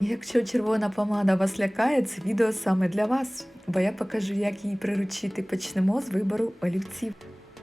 Якщо червона помада вас лякає, це відео саме для вас, бо я покажу, як її приручити. Почнемо з вибору олівців.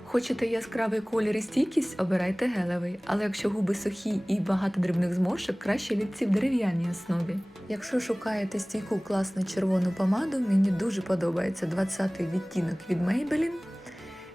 Хочете яскравий колір і стійкість, обирайте гелевий, але якщо губи сухі і багато дрібних зморшок, краще олівці в дерев'яній основі. Якщо шукаєте стійку класну червону помаду, мені дуже подобається 20-й відтінок від Maybelline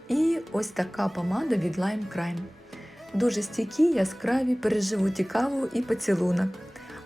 і ось така помада від Lime Crime. Дуже стійкі, яскраві, переживуть і каву і поцілунок.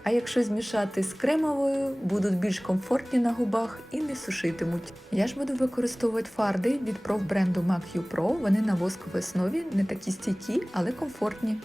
А якщо змішати з кремовою, будуть більш комфортні на губах і не сушитимуть. Я ж буду використовувати фарди від профбренду MAC Pro. Вони на восковій основі не такі стійкі, але комфортні.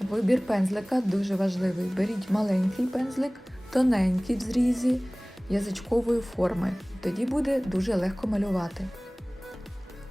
Вибір пензлика дуже важливий. Беріть маленький пензлик, тоненький в зрізі, язичкової форми. Тоді буде дуже легко малювати.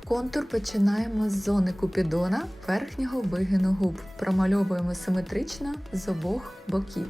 Контур починаємо з зони купідона верхнього вигину губ. Промальовуємо симетрично з обох боків.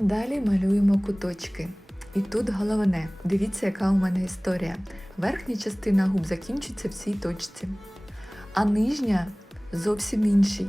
Далі малюємо куточки. І тут головне, дивіться, яка у мене історія. Верхня частина губ закінчується в цій точці, а нижня зовсім іншій.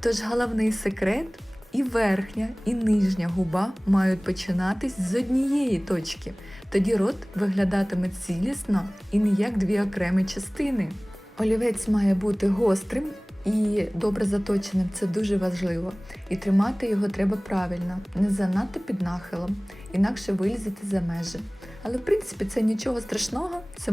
Тож головний секрет і верхня, і нижня губа мають починатись з однієї точки. Тоді рот виглядатиме цілісно і не як дві окремі частини. Олівець має бути гострим і добре заточеним, це дуже важливо. І тримати його треба правильно, не занадто під нахилом, інакше вилізете за межі. Але в принципі це нічого страшного, це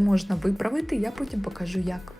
можна виправити, я потім покажу як.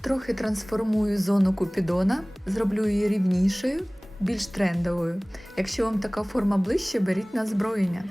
Трохи трансформую зону купідона, зроблю її рівнішою, більш трендовою. Якщо вам така форма ближче, беріть на зброєння.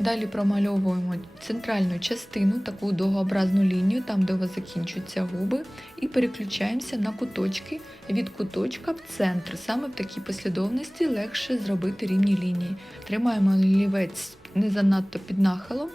Далі промальовуємо центральну частину, таку довгообразну лінію, там де у вас закінчуються губи, і переключаємося на куточки від куточка в центр. Саме в такій послідовності легше зробити рівні лінії. Тримаємо олівець не занадто під нахилом,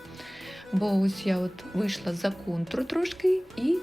бо ось я от вийшла за контур трошки і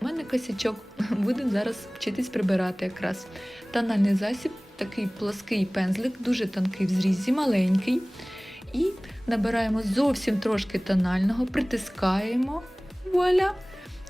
у мене косячок. Будемо зараз вчитись прибирати якраз. Тональний засіб, такий плоский пензлик, дуже тонкий в зрізі, маленький. І набираємо зовсім трошки тонального, притискаємо, вуаля!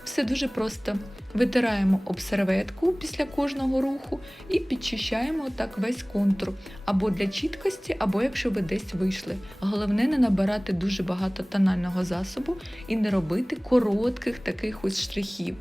Все дуже просто. Витираємо об серветку після кожного руху і підчищаємо так весь контур. Або для чіткості, або якщо ви десь вийшли. Головне не набирати дуже багато тонального засобу і не робити коротких таких ось штрихів.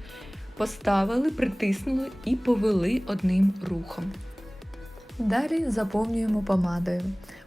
Поставили, притиснули і повели одним рухом. Далі заповнюємо помадою.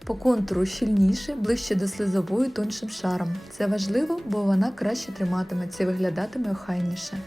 По контуру щільніше, ближче до слизової тоншим шаром. Це важливо, бо вона краще триматиметься і виглядатиме охайніше.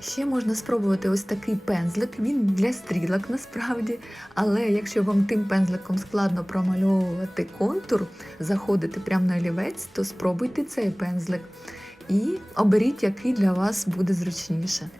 Ще можна спробувати ось такий пензлик, він для стрілок насправді, але якщо вам тим пензликом складно промальовувати контур, заходити прямо на олівець, то спробуйте цей пензлик і оберіть, який для вас буде зручніше.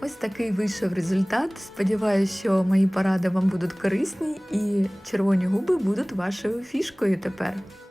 Ось такий вийшов результат. Сподіваюся, що мої поради вам будуть корисні і червоні губи будуть вашою фішкою тепер.